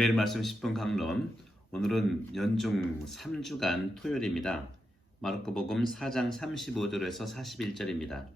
매일 말씀 10분 강론 오늘은 연중 3주간 토요일입니다. 마르코복음 4장 35절에서 41절입니다.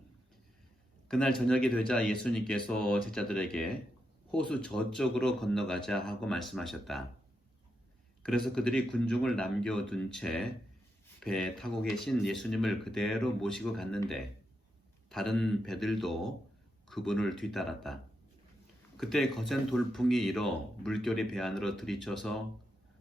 그날 저녁이 되자 예수님께서 제자들에게 호수 저쪽으로 건너가자 하고 말씀하셨다. 그래서 그들이 군중을 남겨둔 채 배에 타고 계신 예수님을 그대로 모시고 갔는데 다른 배들도 그분을 뒤따랐다. 그때 거센 돌풍이 일어 물결이 배 안으로 들이쳐서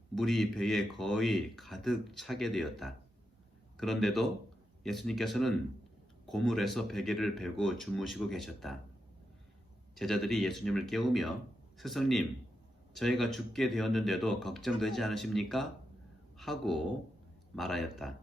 물이 배에 거의 가득 차게 되었다. 그런데도 예수님께서는 고물에서 베개를 베고 주무시고 계셨다. 제자들이 예수님을 깨우며 스승님, 저희가 죽게 되었는데도 걱정되지 않으십니까? 하고 말하였다.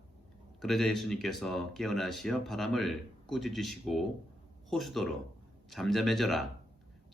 그러자 예수님께서 깨어나시어 바람을 꾸짖으시고 호수도로 잠잠해져라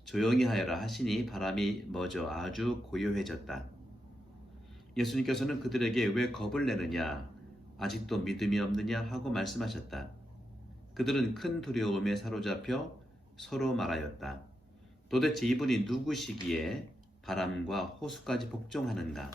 조용히 하여라 하시니 바람이 멎어 아주 고요해졌다. 예수님께서는 그들에게 왜 겁을 내느냐 아직도 믿음이 없느냐 하고 말씀하셨다. 그들은 큰 두려움에 사로잡혀 서로 말하였다. 도대체 이분이 누구시기에 바람과 호수까지 복종하는가?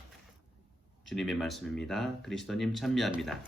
주님의 말씀입니다. 그리스도님 참여합니다.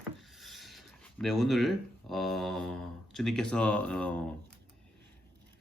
네 오늘 어, 주님께서 어,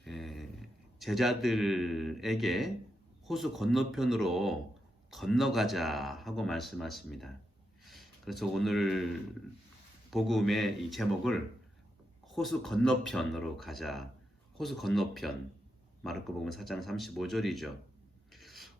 에, 제자들에게 호수 건너편으로 건너가자 하고 말씀하십니다. 그래서 오늘 복음의 이 제목을 호수 건너편으로 가자. 호수 건너편. 마르코복음 4장 35절이죠.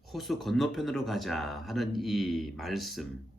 호수 건너편으로 가자 하는 이 말씀.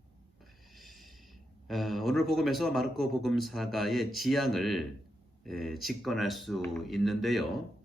어, 오늘 복음에서 마르코 복음사가의 지향을 에, 직관할 수 있는데요.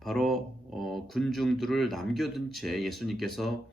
바로 어, 군중들을 남겨둔 채 예수님께서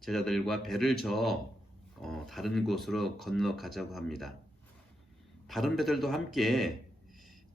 제자들과 배를 저어 어, 다른 곳으로 건너가자고 합니다. 다른 배들도 함께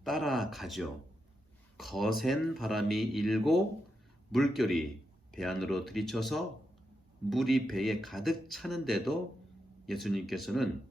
따라가죠. 거센 바람이 일고 물결이 배 안으로 들이쳐서 물이 배에 가득 차는데도 예수님께서는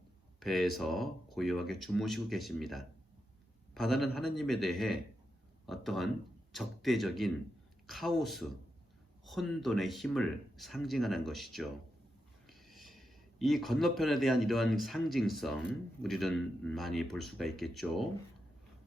배에서 고요하게 주무시고 계십니다. 바다는 하느님에 대해 어떠한 적대적인 카오스, 혼돈의 힘을 상징하는 것이죠. 이 건너편에 대한 이러한 상징성 우리는 많이 볼 수가 있겠죠.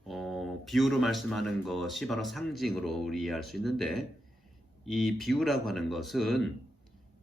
어, 비유로 말씀하는 것이 바로 상징으로 우리 이해할 수 있는데 이 비유라고 하는 것은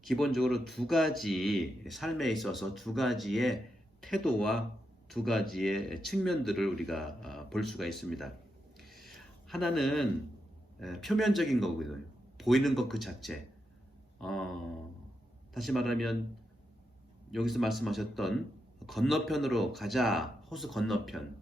기본적으로 두 가지 삶에 있어서 두 가지의 태도와 두 가지의 측면들을 우리가 아, 볼 수가 있습니다. 하나는 표면적인 거거든요. 보이는 것 그 자체. 어, 다시 말하면 여기서 말씀하셨던 건너편으로 가자 호수 건너편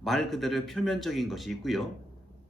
말 그대로 표면적인 것이 있고요.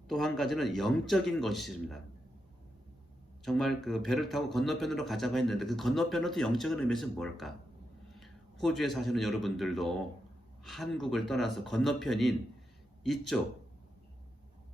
또 한 가지는 영적인 것이 있습니다. 정말 그 배를 타고 건너편으로 가자고 했는데 그 건너편은 또 영적인 의미에서 뭘까? 호주에 사시는 여러분들도 한국을 떠나서 건너편인 이쪽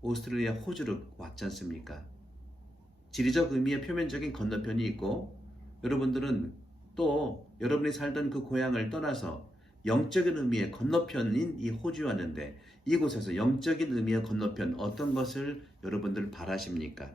오스트레일리아 호주로 왔지 않습니까? 지리적 의미의 표면적인 건너편이 있고 여러분들은 또 여러분이 살던 그 고향을 떠나서 영적인 의미의 건너편인 이 호주 왔는데 이곳에서 영적인 의미의 건너편 어떤 것을 여러분들 바라십니까?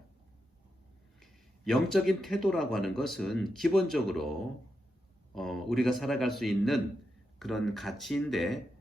영적인 태도라고 하는 것은 기본적으로 어, 우리가 살아갈 수 있는 그런 가치인데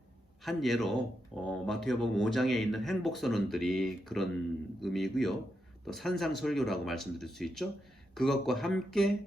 한 예로 어, 마태복음 5장에 있는 행복 선언들이 그런 의미이고요. 또 산상설교라고 말씀드릴 수 있죠. 그것과 함께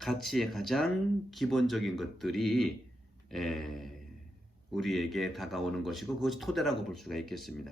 가치의 가장 기본적인 것들이 에, 우리에게 다가오는 것이고 그것이 토대라고 볼 수가 있겠습니다.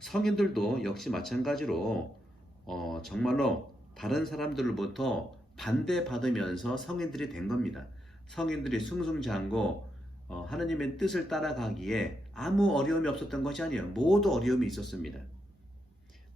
성인들도 역시 마찬가지로 어, 정말로 다른 사람들로부터 반대받으면서 성인들이 된 겁니다. 성인들이 어, 하나님의 뜻을 따라가기에 아무 어려움이 없었던 것이 아니에요. 모두 어려움이 있었습니다.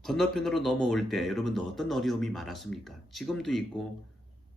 건너편으로 넘어올 때 여러분도 어떤 어려움이 많았습니까? 지금도 있고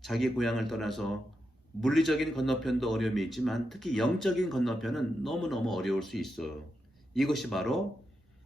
자기 고향을 떠나서 물리적인 건너편도 어려움이 있지만 특히 영적인 건너편은 너무너무 어려울 수 있어요. 이것이 바로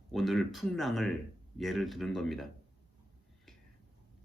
오늘 풍랑을 예를 드는 겁니다.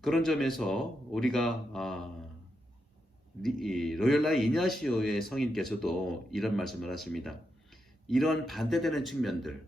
그런 점에서 우리가 아, 로열라 이냐시오의 성인께서도 이런 말씀을 하십니다. 이런 반대되는 측면들,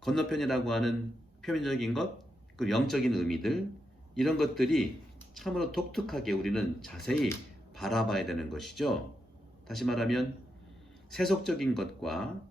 건너편이라고 하는 표면적인 것, 그 영적인 의미들, 이런 것들이 참으로 독특하게 우리는 자세히 바라봐야 되는 것이죠. 다시 말하면 세속적인 것과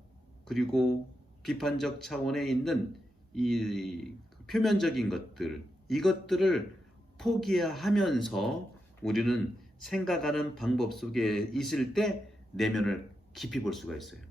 그리고 비판적 차원에 있는 이 표면적인 것들 이것들을 포기하면서 우리는 생각하는 방법 속에 있을 때 내면을 깊이 볼 수가 있어요.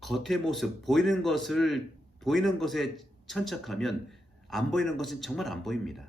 겉의 모습 보이는 것을 보이는 것에 천착하면 안 보이는 것은 정말 안 보입니다.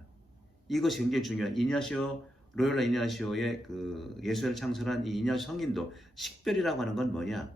이것이 굉장히 중요한 이냐시오 로열라 이냐시오의 그 예수를 창설한 이 이냐시오 성인도 식별이라고 하는 건 뭐냐?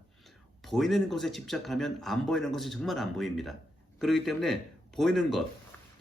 보이는 것에 집착하면 안 보이는 것은 정말 안 보입니다. 그렇기 때문에 보이는 것,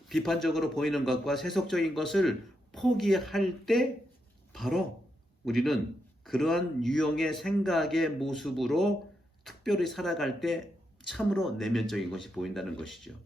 비판적으로 보이는 것과 세속적인 것을 포기할 때 바로 우리는 그러한 유형의 생각의 모습으로 특별히 살아갈 때 참으로 내면적인 것이 보인다는 것이죠.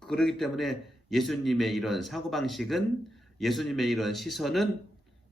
그렇기 때문에 예수님의 이런 사고방식은 예수님의 이런 시선은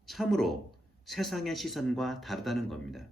참으로 세상의 시선과 다르다는 겁니다.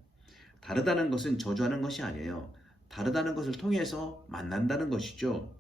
다르다는 것은 저주하는 것이 아니에요. 다르다는 것을 통해서 만난다는 것이죠.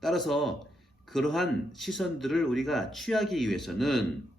따라서 그러한 시선들을 우리가 취하기 위해서는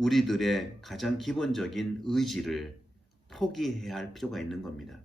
우리들의 가장 기본적인 의지를 포기해야 할 필요가 있는 겁니다.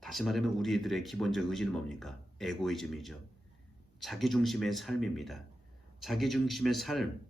다시 말하면 우리들의 기본적 의지는 뭡니까? 에고이즘이죠. 자기중심의 삶입니다. 자기중심의 삶,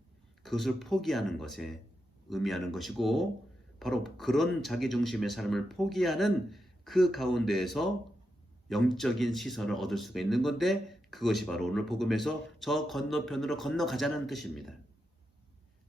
그것을 포기하는 것에 의미하는 것이고, 바로 그런 자기중심의 삶을 포기하는 그 가운데에서 영적인 시선을 얻을 수가 있는 건데, 그것이 바로 오늘 복음에서 저 건너편으로 건너가자는 뜻입니다.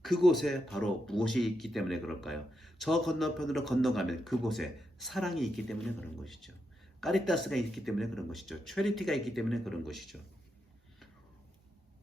그곳에 바로 무엇이 있기 때문에 그럴까요? 저 건너편으로 건너가면 그곳에 사랑이 있기 때문에 그런 것이죠. 까리타스가 있기 때문에 그런 것이죠. 최리티가 있기 때문에 그런 것이죠.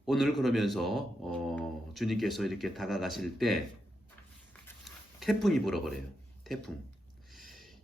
오늘 그러면서 어, 주님께서 이렇게 다가가실 때 태풍이 불어버려요. 태풍.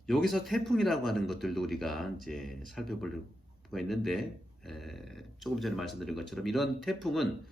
여기서 태풍이라고 하는 것들도 우리가 이제 살펴볼 수가 있는데 에, 조금 전에 말씀드린 것처럼 이런 태풍은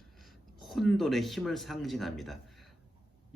혼돈의 힘을 상징합니다.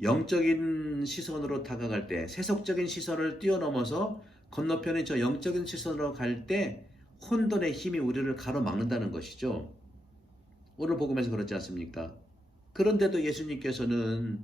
영적인 시선으로 다가갈 때 세속적인 시선을 뛰어넘어서 건너편에 저 영적인 시선으로 갈 때 혼돈의 힘이 우리를 가로막는다는 것이죠. 오늘 복음에서 그렇지 않습니까? 그런데도 예수님께서는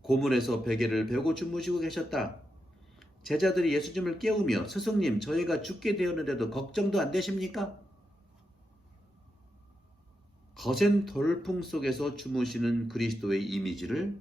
고물에서 베개를 베고 주무시고 계셨다. 제자들이 예수님을 깨우며 스승님 저희가 죽게 되었는데도 걱정도 안 되십니까? 거센 돌풍 속에서 주무시는 그리스도의 이미지를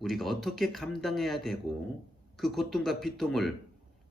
우리가 어떻게 감당해야 되고 그 고통과 비통을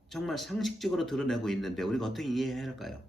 정말 상식적으로 드러내고 있는데 우리가 어떻게 이해해야 할까요?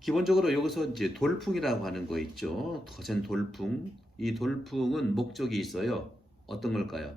기본적으로 여기서 이제 돌풍이라고 하는 거 있죠. 거센 돌풍. 이 돌풍은 목적이 있어요. 어떤 걸까요?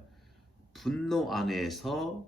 분노 안에서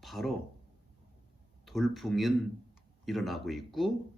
바로 돌풍은 일어나고 있고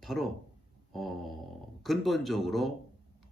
바로 어, 근본적으로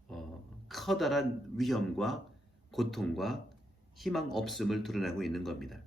어, 커다란 위험과 고통과 희망 없음을 드러내고 있는 겁니다.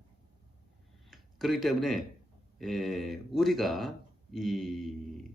그렇기 때문에 에, 우리가 이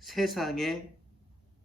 세상의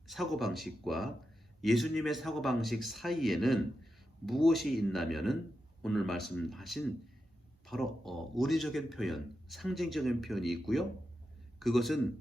사고방식과 예수님의 사고방식 사이에는 무엇이 있나면은 오늘 말씀하신 바로 어, 은유적인 표현, 상징적인 표현이 있고요. 그것은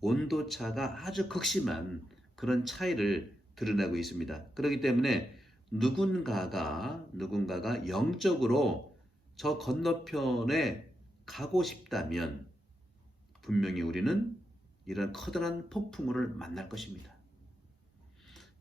온도차가 아주 극심한 그런 차이를 드러내고 있습니다. 그렇기 때문에 누군가가 누군가가 영적으로 저 건너편에 가고 싶다면 분명히 우리는 이런 커다란 폭풍우를 만날 것입니다.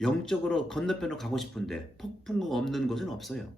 영적으로 건너편으로 가고 싶은데 폭풍우가 없는 곳은 없어요.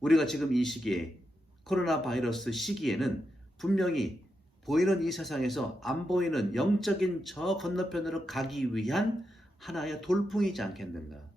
우리가 지금 이 시기에 코로나 바이러스 시기에는 분명히 보이는 이 세상에서 안 보이는 영적인 저 건너편으로 가기 위한 하나의 돌풍이지 않겠는가.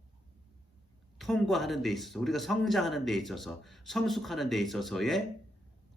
통과하는 데 있어서 우리가 성장하는 데 있어서 성숙하는 데 있어서의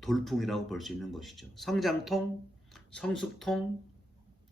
돌풍이라고 볼 수 있는 것이죠. 성장통, 성숙통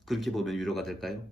그렇게 보면 위로가 될까요?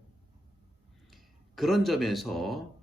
그런 점에서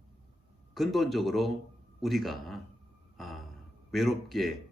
근본적으로 우리가 아, 외롭게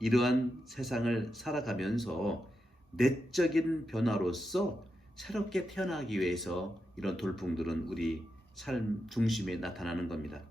이러한 세상을 살아가면서 내적인 변화로서 새롭게 태어나기 위해서 이런 돌풍들은 우리 삶 중심에 나타나는 겁니다.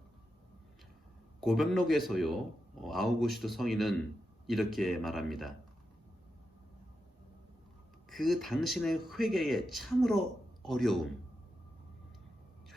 고백록에서요 어, 아우구스도 성인은 이렇게 말합니다. 그 당신의 회개에 참으로 어려움,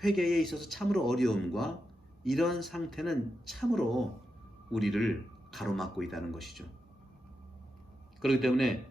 회개에 있어서 참으로 어려움과 이러한 상태는 참으로 우리를 가로막고 있다는 것이죠. 그렇기 때문에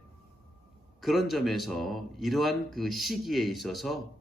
그런 점에서 이러한 그 시기에 있어서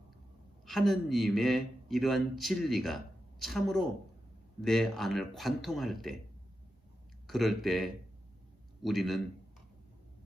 하느님의 이러한 진리가 참으로 내 안을 관통할 때, 그럴 때 우리는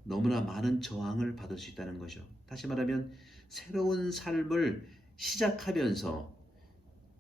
너무나 많은 저항을 받을 수 있다는 거죠. 다시 말하면 새로운 삶을 시작하면서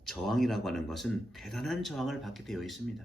저항이라고 하는 것은 대단한 저항을 받게 되어 있습니다.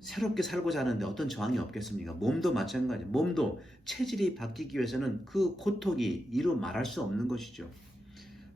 새롭게 살고자 하는데 어떤 저항이 없겠습니까? 몸도 마찬가지. 몸도 체질이 바뀌기 위해서는 그 고통이 이루 말할 수 없는 것이죠.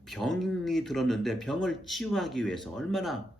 병이 들었는데 병을 치유하기 위해서 얼마나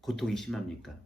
고통이 심합니까?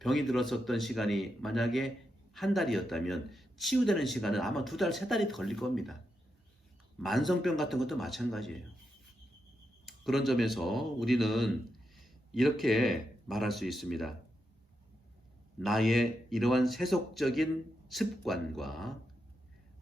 병이 들었었던 시간이 만약에 한 달이었다면 치유되는 시간은 아마 두 달, 세 달이 걸릴 겁니다. 만성병 같은 것도 마찬가지예요. 그런 점에서 우리는 이렇게 말할 수 있습니다. 나의 이러한 세속적인 습관과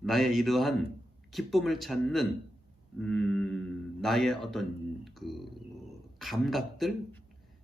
나의 이러한 기쁨을 찾는 음, 나의 어떤 그 감각들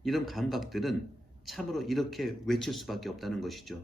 이런 감각들은 참으로 이렇게 외칠 수밖에 없다는 것이죠.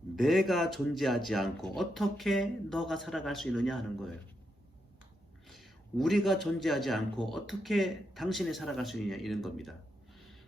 내가 존재하지 않고 어떻게 너가 살아갈 수 있느냐 하는 거예요. 우리가 존재하지 않고 어떻게 당신이 살아갈 수 있느냐 이런 겁니다.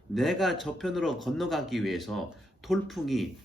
내가 저편으로 건너가기 위해서 돌풍이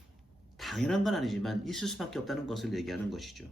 당연한 건 아니지만 있을 수밖에 없다는 것을 얘기하는 것이죠.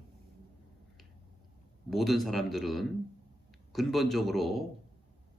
모든 사람들은 근본적으로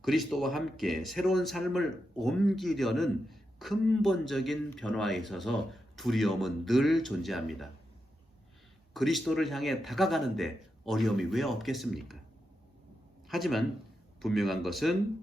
그리스도와 함께 새로운 삶을 옮기려는 근본적인 변화에 있어서 두려움은 늘 존재합니다. 그리스도를 향해 다가가는데 어려움이 왜 없겠습니까? 하지만 분명한 것은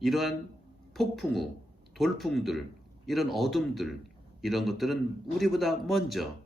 이러한 폭풍 후 돌풍들, 이런 어둠들, 이런 것들은 우리보다 먼저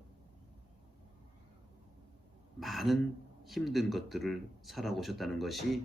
많은 힘든 것들을 살아오셨다는 것이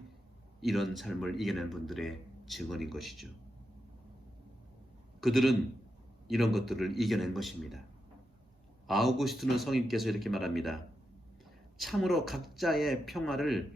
이런 삶을 이겨낸 분들의 증언인 것이죠. 그들은 이런 것들을 이겨낸 것입니다. 아우구스트는 성인께서 이렇게 말합니다. 참으로 각자의 평화를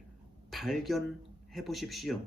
발견해 보십시오.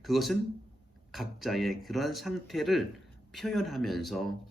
그것은 각자의 그러한 상태를 표현하면서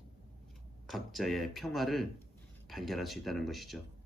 각자의 평화를 발견할 수 있다는 것이죠.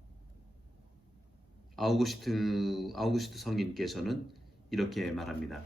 아우구스트, 아우구스트 성인께서는 이렇게 말합니다.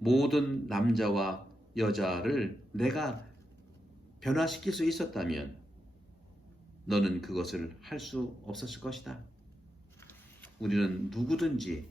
모든 남자와 여자를 내가 변화시킬 수 있었다면 너는 그것을 할 수 없었을 것이다. 우리는 누구든지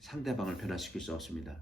상대방을 변화시킬 수 없습니다.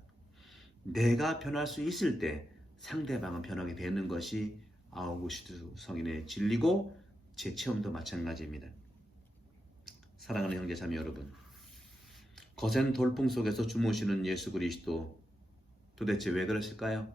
내가 변할 수 있을 때 상대방은 변하게 되는 것이 아우구스트 성인의 진리고 제 체험도 마찬가지입니다. 사랑하는 형제자매 여러분, 거센 돌풍 속에서 주무시는 예수 그리스도 도대체 왜 그러실까요?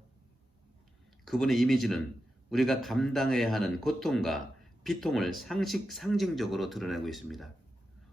그분의 이미지는 우리가 감당해야 하는 고통과 비통을 상식 상징적으로 드러내고 있습니다.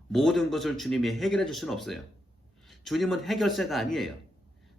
모든 것을 주님이 해결해 줄 수는 없어요. 주님은 해결사가 아니에요.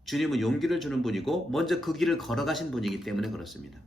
주님은 용기를 주는 분이고 먼저 그 길을 걸어가신 분이기 때문에 그렇습니다.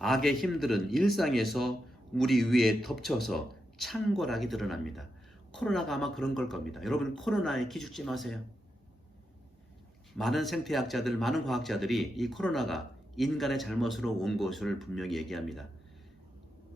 악의 힘들은 일상에서 우리 위에 덮쳐서 창궐하게 드러납니다. 코로나가 아마 그런 걸 겁니다. 여러분 코로나에 기죽지 마세요. 많은 생태학자들, 많은 과학자들이 이 코로나가 인간의 잘못으로 온 것을 분명히 얘기합니다.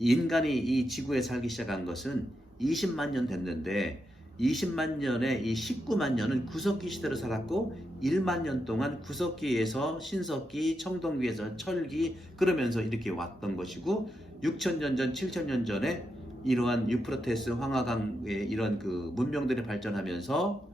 인간이 이 지구에 살기 시작한 것은 20만 년 됐는데 20만 년에 이 19만 년은 구석기 시대로 살았고 1만 년 동안 구석기에서 신석기, 청동기에서 철기 그러면서 이렇게 왔던 것이고 6천 년 전, 7천 년 전에 이러한 유프라테스 황하강의 이런 그 문명들이 발전하면서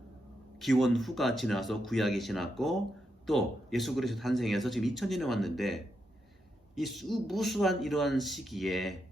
기원 후가 지나서 구약이 지났고 또 예수 그리스도 탄생해서 지금 2000년에 왔는데 이 무수한 이러한 시기에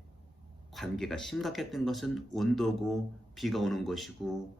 관계가 심각했던 것은 온도고 비가 오는 것이고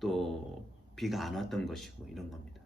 또 비가 안 왔던 것이고 이런 겁니다.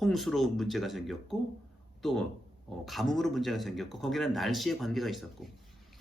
홍수로 문제가 생겼고 또 어, 가뭄으로 문제가 생겼고 거기는 날씨에 관계가 있었고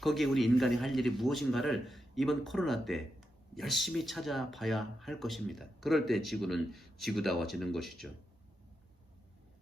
거기에 우리 인간이 할 일이 무엇인가를 이번 코로나 때 열심히 찾아봐야 할 것입니다. 그럴 때 지구는 지구다워지는 것이죠.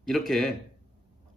이렇게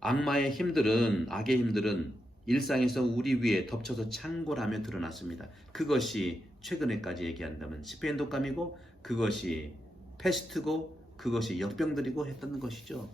악마의 힘들은 악의 힘들은 일상에서 우리 위에 덮쳐서 창궐하며 드러났습니다. 그것이 최근에까지 얘기한다면 스페인 독감이고 그것이 패스트고 그것이 역병들이고 했던 것이죠.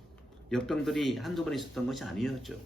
역병들이 한두 번 있었던 것이 아니었죠.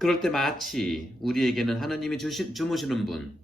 그럴 때 마치 우리에게는 하느님이 주시, 주무시는 분,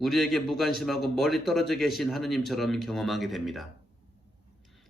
우리에게 무관심하고 멀리 떨어져 계신 하느님처럼 경험하게 됩니다.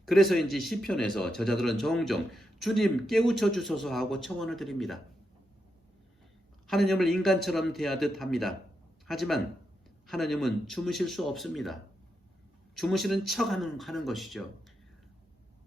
그래서인지 시편에서 저자들은 종종 주님 깨우쳐 주소서 하고 청원을 드립니다. 하느님을 인간처럼 대하듯 합니다. 하지만 하느님은 주무실 수 없습니다. 주무시는 척 하는, 하는 것이죠.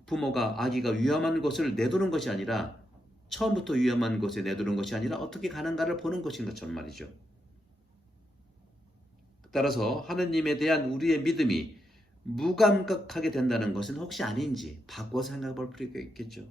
부모가 아기가 위험한 곳을 내두는 것이 아니라 처음부터 위험한 곳에 내두는 것이 아니라 어떻게 가는가를 보는 것인 것처럼 말이죠. 따라서 하느님에 대한 우리의 믿음이 무감각하게 된다는 것은 혹시 아닌지 바꿔 생각해 볼 필요가 있겠죠.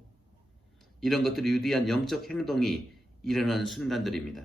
이런 것들이 유리한 영적 행동이 일어나는 순간들입니다.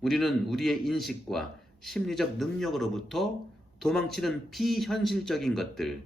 우리는 우리의 인식과 심리적 능력으로부터 도망치는 비현실적인 것들,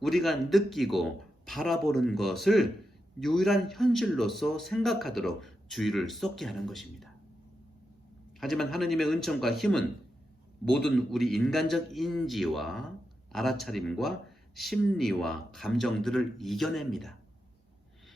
우리가 느끼고 바라보는 것을 유일한 현실로서 생각하도록 주의를 쏟게 하는 것입니다. 하지만 하느님의 은총과 힘은 모든 우리 인간적 인지와 알아차림과 심리와 감정들을 이겨냅니다.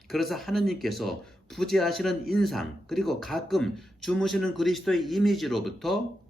그래서 하느님께서 부재하시는 인상 그리고 가끔 주무시는 그리스도의 이미지로부터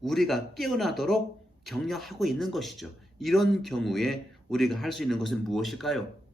우리가 깨어나도록 격려하고 있는 것이죠. 이런 경우에 우리가 할 수 있는 것은 무엇일까요?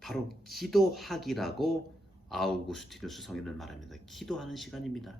바로 기도하기라고 아우구스티누스 성인은 말합니다. 기도하는 시간입니다.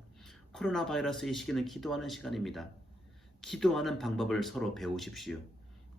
코로나 바이러스의 시기는 기도하는 시간입니다. 기도하는 방법을 서로 배우십시오.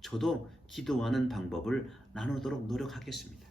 저도 기도하는 방법을 나누도록 노력하겠습니다.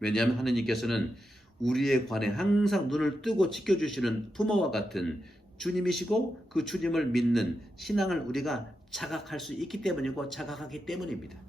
왜냐하면 하느님께서는 우리에 관해 항상 눈을 뜨고 지켜주시는 부모와 같은 주님이시고 그 주님을 믿는 신앙을 우리가 자각할 수 있기 때문이고 자각하기 때문입니다.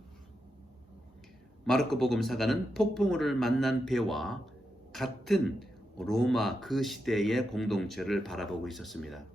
마르코 복음사가는 폭풍우를 만난 배와 같은 로마 그 시대의 공동체를 바라보고 있었습니다.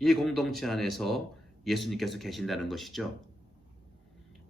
이 공동체 안에서 예수님께서 계신다는 것이죠.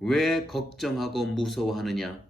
왜 걱정하고 무서워하느냐?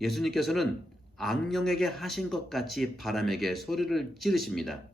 예수님께서는 악령에게 하신 것 같이 바람에게 소리를 지르십니다.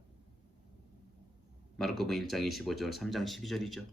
마르코복 1장 25절, 3장 12절이죠.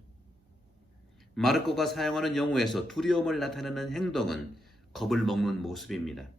마르코가 사용하는 영어에서 두려움을 나타내는 행동은 겁을 먹는 모습입니다.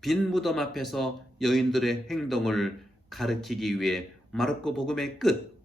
빈 무덤 앞에서 여인들의 행동을 가르치기 위해 마르코 복음의 끝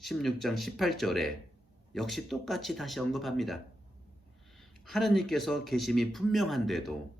16장 18절에 역시 똑같이 다시 언급합니다. 하나님께서 계심이 분명한데도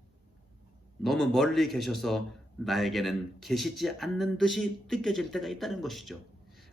너무 멀리 계셔서 나에게는 계시지 않는 듯이 느껴질 때가 있다는 것이죠.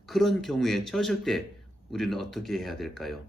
그런 경우에 처했을 때 우리는 어떻게 해야 될까요?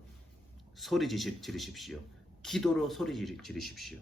소리 지르십시오. 기도로 소리 지르십시오.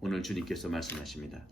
오늘 주님께서 말씀하십니다.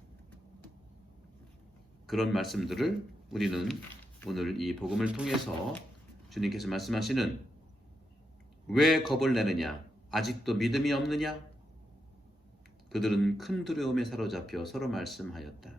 그런 말씀들을 우리는 오늘 이 복음을 통해서 주님께서 말씀하시는 왜 겁을 내느냐? 아직도 믿음이 없느냐? 그들은 큰 두려움에 사로잡혀 서로 말씀하였다.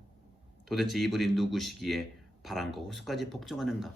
도대체 이분이 누구시기에 바람과 호수까지 복종하는가?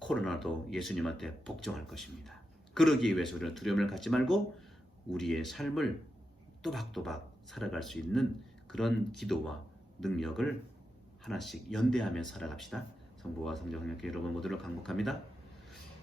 코로나도 예수님한테 복종할 것입니다. 그러기 위해서 우리는 두려움을 갖지 말고 우리의 삶을 또박또박 살아갈 수 있는 그런 기도와 능력을 하나씩 연대하며 살아갑시다. 성부와 성령 성령께 여러분 모두를 강복합니다.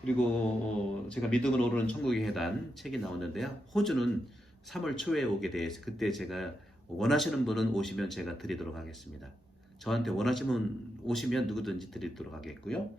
그리고 제가 믿음을 오르는 천국의 계단 책이 나오는데요. 호주는 3월 초에 오게 돼서 그때 제가 원하시는 분은 오시면 제가 드리도록 하겠습니다. 저한테 원하시면 오시면 누구든지 드리도록 하겠고요.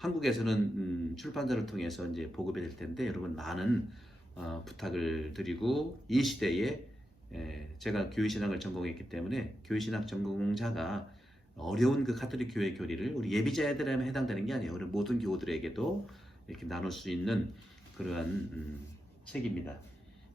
한국에서는 음, 출판사를 통해서 이제 보급이 될 텐데 여러분 많은 어, 부탁을 드리고 이 시대에 에, 제가 교회신학을 전공했기 때문에 교회신학 전공자가 어려운 그 가톨릭 교회 교리를 우리 예비자들에만 해당되는 게 아니에요. 우리 모든 교우들에게도 이렇게 나눌 수 있는 그러한 음, 책입니다.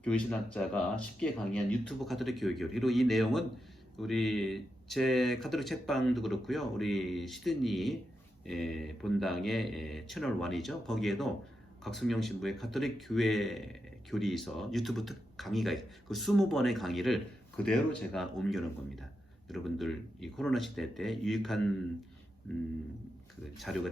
교회신학자가 쉽게 강의한 유튜브 가톨릭 교회 교리. 그리고 이 내용은 우리 제 가톨릭 책방도 그렇고요. 우리 시드니 에, 본당의 에, 채널 1이죠. 거기에도 각성영 신부의 가톨릭 교회 교리에서 유튜브 특 강의가. 그 20번의 강의를 그대로 제가 옮겨놓은 겁니다. 여러분들 이 코로나 시대 때 유익한 음, 그 자료가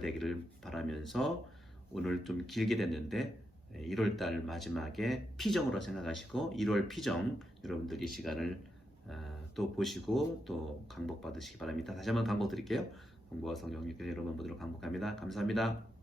되기를 바라면서 오늘 좀 길게 됐는데 1월 달 마지막에 피정으로 생각하시고 1월 피정 여러분들 이 시간을 어, 또 보시고 또 강복 받으시기 바랍니다. 다시 한번 강복 드릴게요. 공부와 성령 여러분 모두를 강복합니다. 감사합니다.